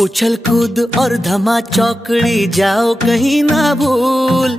उछल कूद और धमा चौकड़ी, जाओ कहीं ना भूल।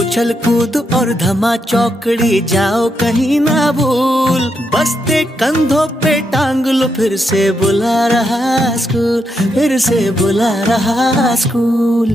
उछल कूद और धमा चौकड़ी, जाओ कहीं ना भूल। बसते कंधों पे टांग लो, फिर से बुला रहा स्कूल, फिर से बुला रहा स्कूल।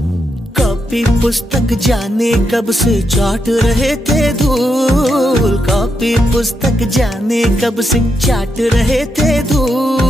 कॉपी पुस्तक जाने कब से चाट रहे थे धूल। कॉपी पुस्तक जाने कब से चाट रहे थे धूल।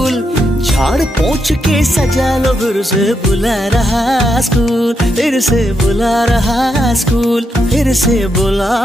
झाड़ पोछ के सजा लो फिर से बुला रहा स्कूल, फिर से बुला रहा स्कूल, फिर से बुला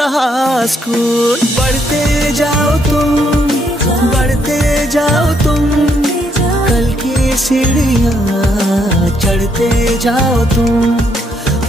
रहा स्कूल। बढ़ते जाओ तुम, बढ़ते जाओ तुम, कल की सीढ़ियाँ चढ़ते जाओ तुम,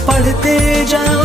पढ़ते जाओ